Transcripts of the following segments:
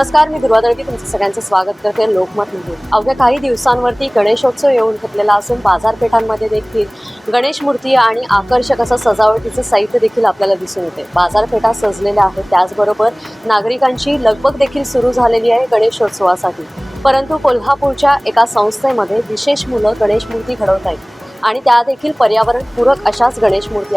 नमस्कार मी दुर्वा दळवी तुमचं सगळ्यांचं स्वागत करते लोकमतमध्ये. अवघ्या काही दिवसांवरती गणेशोत्सव येऊन ठेपलेला असून बाजारपेठांमध्ये देखील गणेश मूर्ती आणि आकर्षक असं सजावटीचं साहित्य देखील आपल्याला दिसून येते. बाजारपेठा सजलेल्या आहेत. त्याचबरोबर नागरिकांची लगबग देखील सुरू झालेली आहे गणेशोत्सवासाठी. परंतु कोल्हापूरच्या एका संस्थेमध्ये विशेष मुलं गणेश मूर्ती घडवत आहेत आणि त्या देखील पर्यावरणपूरक अशाच गणेश मूर्ती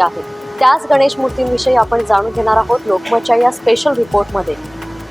आहेत. त्याच गणेश मूर्तींविषयी आपण जाणून घेणार आहोत लोकमतच्या या स्पेशल रिपोर्टमध्ये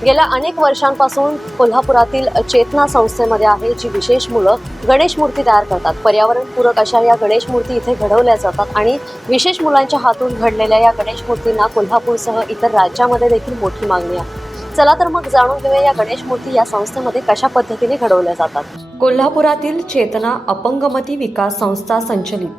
गेल्या अनेक वर्षांपासून कोल्हापुरातील चेतना संस्थेमध्ये आहे जी विशेष मुलं गणेश मूर्ती तयार करतात. पर्यावरणपूरक अशा या गणेश मूर्ती इथे घडवल्या जातात आणि विशेष मुलांच्या हातून घडलेल्या या गणेश मूर्तींना कोल्हापूरसह इतर राज्यामध्ये देखील मोठी मागणी आहे. चला तर मग जाणून घेऊया या गणेश मूर्ती या संस्थेमध्ये कशा पद्धतीने घडवल्या जातात. कोल्हापुरातील चेतना अपंगमती विकास संस्था संचलित.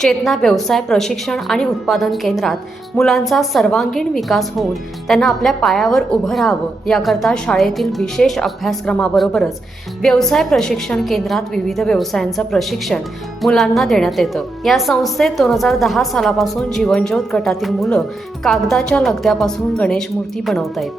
चेतना व्यवसाय प्रशिक्षण आणि उत्पादन केंद्रात मुलांचा सर्वांगीण विकास होऊन त्यांना आपल्या पायावर उभं राहावं याकरता शाळेतील विशेष अभ्यासक्रमाबरोबरच व्यवसाय प्रशिक्षण केंद्रात विविध व्यवसायांचं प्रशिक्षण मुलांना देण्यात येतं. या संस्थेत दोन हजार दहा सालापासून जीवनज्योत गटातील मुलं कागदाच्या लगद्यापासून गणेश मूर्ती बनवत आहेत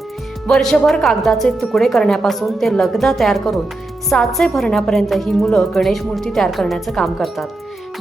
वर्षभर कागदाचे तुकडे करण्यापासून ते लगदा तयार करून साचे भरण्यापर्यंत ही मुलं गणेश मूर्ती तयार करण्याचं काम करतात.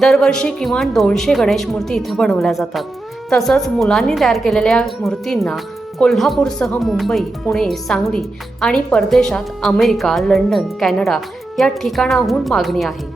दरवर्षी किमान दोनशे गणेश मूर्ती इथं बनवल्या जातात. तसंच मुलांनी तयार केलेल्या मूर्तींना कोल्हापूरसह मुंबई पुणे सांगली आणि परदेशात अमेरिका लंडन कॅनडा या ठिकाणाहून मागणी आहे.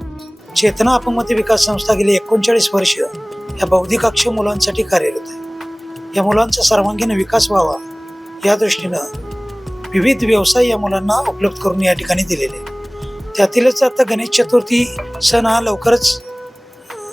चेतना अपंगमती विकास संस्था गेली एकोणचाळीस वर्ष या बौद्धिक अक्ष मुलांसाठी कार्यरत आहे. या मुलांचा सर्वांगीण विकास व्हावा. या दृष्टीनं विविध व्यवसाय या मुलांना उपलब्ध करून या ठिकाणी दिलेले. त्यातीलच आता गणेश चतुर्थी सण हा लवकरच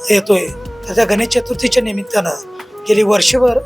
येतोय. तर त्या गणेश चतुर्थीच्या निमित्तानं गेली वर्षभर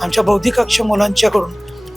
आमच्या बौद्धिक अक्षम मुलांच्याकडून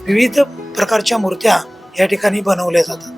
विविध प्रकारच्या मूर्त्या या ठिकाणी बनवल्या जातात.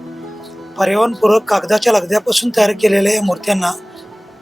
पर्यावरणपूरक कागदाच्या लगद्यापासून तयार केलेल्या या मूर्त्यांना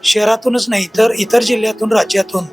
शहरातूनच नाही तर इतर जिल्ह्यातून राज्यातून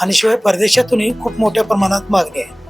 आणि शिवाय परदेशातूनही खूप मोठ्या प्रमाणात मागणी आहे.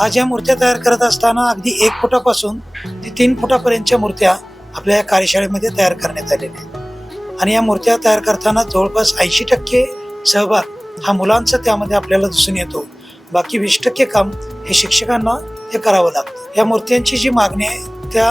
आज या मूर्त्या तयार करत असताना अगदी एक फुटापासून ते तीन फुटापर्यंतच्या मूर्त्या आपल्या या कार्यशाळेमध्ये तयार करण्यात आलेल्या आहेत. आणि या मूर्त्या तयार करताना जवळपास ऐंशी टक्के सहभाग हा मुलांचा त्यामध्ये आपल्याला दिसून येतो. बाकी वीस टक्के काम हे शिक्षकांना हे करावं लागतं. या मूर्त्यांची जी मागणी आहे त्या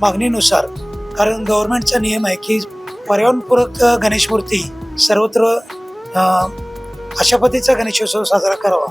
मागणीनुसार कारण गव्हर्नमेंटचा नियम आहे की पर्यावरणपूरक गणेश मूर्ती सर्वत्र अशा पद्धतीचा गणेशोत्सव साजरा करावा.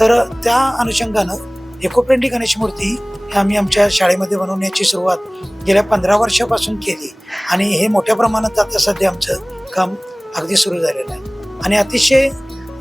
तर त्या अनुषंगानं इकोफ्रेंडली गणेश मूर्ती ही आम्ही आमच्या शाळेमध्ये बनवण्याची सुरुवात गेल्या पंधरा वर्षापासून केली. आणि हे मोठ्या प्रमाणात आता सध्या आमचं काम अगदी सुरू झालेलं आहे. आणि अतिशय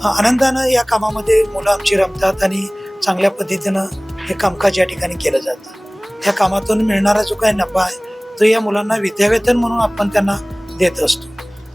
आनंदानं या कामामध्ये मुलं आमची रमतात आणि चांगल्या पद्धतीनं हे कामकाज या ठिकाणी केलं जातं. या कामातून मिळणारा जो काही नफा आहे तो या मुलांना विद्यावेतन म्हणून आपण त्यांना देत असतो.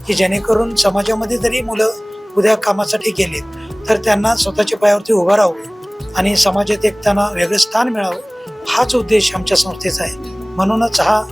की जेणेकरून समाजामध्ये जरी मुलं उद्या कामासाठी गेलीत तर त्यांना स्वतःच्या पायावरती उभं राहावं आणि समाजात एक त्यांना वेगळं स्थान मिळावं हाच उद्देश आमच्या संस्थेचा आहे. म्हणूनच हा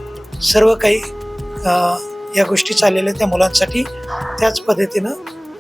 सर्व काही अं, या गोष्टी चाललेल्या त्या मुलांसाठी. त्याच पद्धतीनं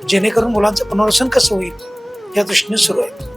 जेणेकरून मुलांचं पुनर्वसन कसं होईल या दृष्टीने सुरू आहे.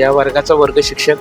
या वर्गाचा वर्ग शिक्षक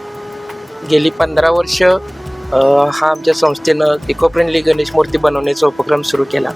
गेली पंधरा वर्ष हा आमच्या संस्थेनं इको फ्रेंडली गणेश मूर्ती बनवण्याचा उपक्रम सुरू केला.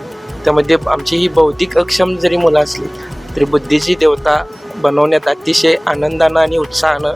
त्यामध्ये आमची ही बौद्धिक अक्षम जरी मुलं असली तरी बुद्धीची देवता बनवण्यात अतिशय आनंदानं आणि उत्साहानं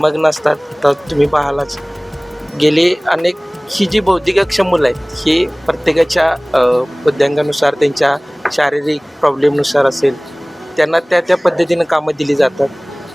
मग्न असतात. तर तुम्ही पाहालाच. गेली अनेक ही जी बौद्धिक अक्षम मुलं आहेत ही प्रत्येकाच्या बुद्ध्यांगानुसार त्यांच्या शारीरिक प्रॉब्लेमनुसार असेल त्यांना त्या त्या पद्धतीनं कामं दिली जातात.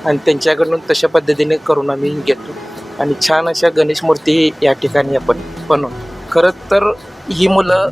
आणि त्यांच्याकडून तशा पद्धतीने करून आम्ही घेतो. आणि छान अशा गणेश मूर्ती या ठिकाणी आपण बनवतो खरं तर ही मुलं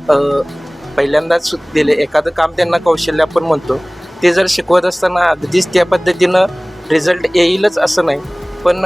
पहिल्यांदाच दिले. एखादं काम त्यांना कौशल्य आपण म्हणतो. ते जर शिकवत असताना अगदीच त्या पद्धतीनं रिझल्ट येईलच असं नाही. पण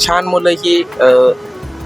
छान मुलं ही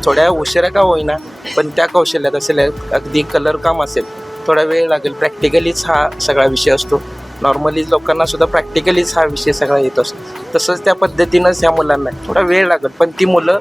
थोड्या उशिरा का होईना पण त्या कौशल्यात असेल अगदी कलर काम असेल थोडा वेळ लागेल. प्रॅक्टिकलीच हा सगळा विषय असतो. नॉर्मली लोकांना सुद्धा प्रॅक्टिकलीच हा विषय सगळा येत असतो. तसंच त्या पद्धतीनंच ह्या मुलांना थोडा वेळ लागत पण ती मुलं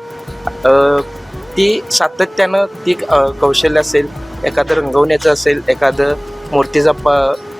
ती सातत्यानं ती कौशल्य असेल एखादं रंगवण्याचं असेल एखादं मूर्तीचा प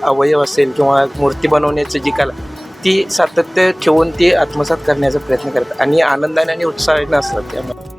अवयव असेल किंवा मूर्ती बनवण्याची जी कला ती सातत्य ठेवून ती आत्मसात करण्याचा प्रयत्न करतात. आणि आनंदाने आणि उत्साहाने असतात त्यामुळे.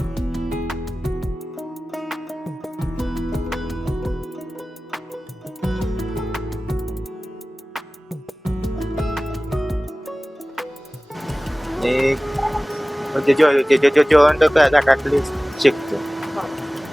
जेव जे- जेवण तर घाटातले शिकतो.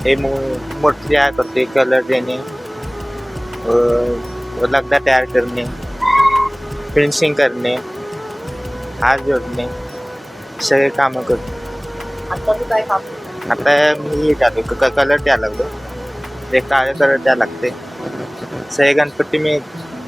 हे मू- मूर्ती तयार करते कलर देणे. लगदा तयार करणे. फिनिशिंग करणे. हार जोडणे. सगळे कामं करतो. आता काय मी जातो कलर द्यायला लागलो. ते काळे कलर द्यायला लागते. सगळे गणपती मी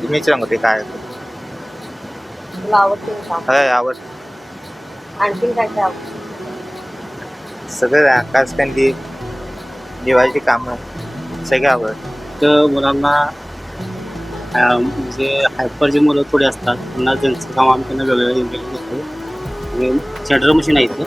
मीच रंगवते तुला आवडते का? काम हय आवड आणखीन काय काय सगळं आकाशकंदी दिवाळीची कामं सगळे आवड. तर मुलांना अं, म्हणजे हायपर जे मुलं थोडी असतात त्यांना त्यांचं काम आम्ही त्यांना वेगवेगळं वेगवेगळं करतो. म्हणजे चॅडर मशीन आहे इथं.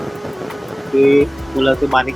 ते मुलं ते बारीक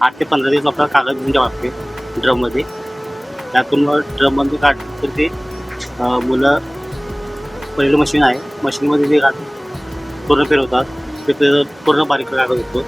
आठ ते पंधरा दिवस आपल्याला कागद घेऊन द्यावं लागते ड्रममध्ये. त्यातून मग ड्रममध्ये काढलं तर ते अं, मुलं पहिलं मशीन आहे. मशीनमध्ये ते काढ पूर्ण फिरवतात. ते पूर्ण बारीक कागद होतो.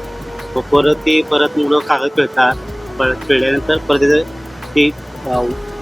मग परत ते परत मुलं कागद पिळतात परत पिळल्यानंतर परत तिथं ते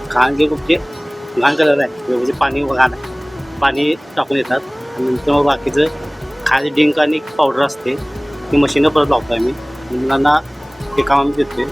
घाण जे म्हणजे घाण कलर आहे म्हणजे पाणी घाण आहे पाणी टाकून येतात आणि नंतर मग बाकीचं खाली डिंक आणि पावडर असते ती मशीनं परत लावतो आम्ही. मुलांना ते काम आम्ही देते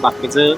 बाकीचं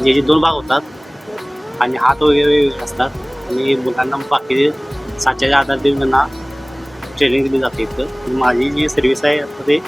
जे जे दोन भाग होतात आणि हात वगैरे असतात आणि मुलांना बाकीचे साच्याच्या आधार देऊन त्यांना ट्रेनिंग दिली जाते इथं. माझी जी सर्व्हिस आहे आता ते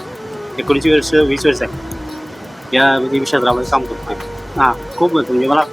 एकोणीस वर्ष वीस वर्ष आहे. या म्हणजे क्षेत्रामध्ये काम करतो हां खूप म्हणजे, म्हणजे मला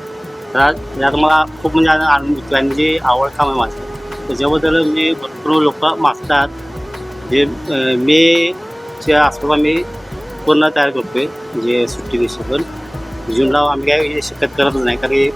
यात मला खूप म्हणजे आनंद मिळतो आणि जे आवड काम आहे माझं त्याच्याबद्दल म्हणजे भरपूर लोक मागतात. जे मेच्या आसपास आम्ही पूर्ण तयार करतो आहे म्हणजे सुट्टी दिवशी पण जूनला आम्ही काय शक्यत करतच नाही कारण की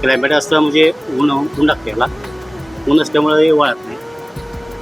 क्लायमेट असतं म्हणजे ऊन ऊन लागते याला. ऊन असल्यामुळे वाळत नाही.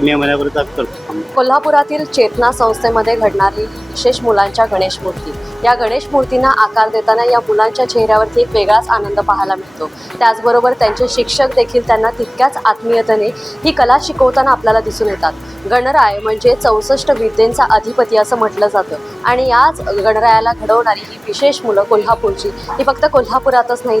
मे महिन्यापर्यंत करतो. कोल्हापुरातील चेतना संस्थेमध्ये घडणारी विशेष मुलांच्या गणेश मूर्ती. या गणेश मूर्तींना आकार देताना या मुलांच्या चेहऱ्यावरती एक वेगळाच आनंद पाहायला मिळतो. त्याचबरोबर त्यांचे शिक्षक देखील त्यांना तितक्याच आत्मीयतेने ही कला शिकवताना आपल्याला दिसून येतात. गणराय म्हणजे चौसष्ट विद्येंचा अधिपती असं म्हटलं जातं. आणि याच गणरायाला घडवणारी ही विशेष मुलं कोल्हापूरची ही फक्त कोल्हापुरातच नाही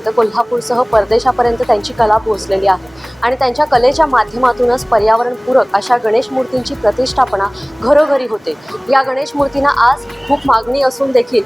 तर कोल्हापूरसह परदेशापर्यंत त्यांची कला पोहोचलेली आहे. आणि त्यांच्या कलेच्या माध्यमातूनच पर्यावरणपूरक अशा गणेश मूर्तींची प्रतिष्ठापना घरोघरी होते. या गणेश मूर्तींना आज खूप मागणी असून देखील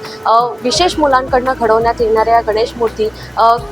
विशेष मुलांकडनं घडवण्यात येणाऱ्या या गणेश मूर्ती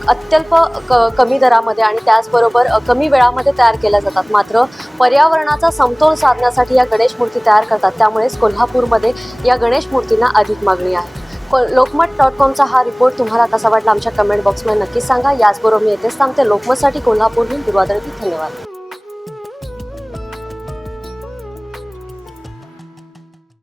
अत्यल्प क कमी दरामध्ये आणि त्याचबरोबर कमी वेळामध्ये तयार केल्या जातात. मात्र पर्यावरणाचा समतोल साधण्यासाठी या गणेश मूर्ती तयार करतात. त्यामुळेच कोल्हापूरमध्ये या गणेश मूर्तींना अधिक मागणी आहे. को- लोकमत डॉट कॉमचा हा रिपोर्ट तुम्हाला कसा वाटला आमच्या कमेंट बॉक्समध्ये नक्की सांगा. याचबरोबर मी येथेच सांगते लोकमतसाठी कोल्हापूरहून दुर्वादळती धन्यवाद.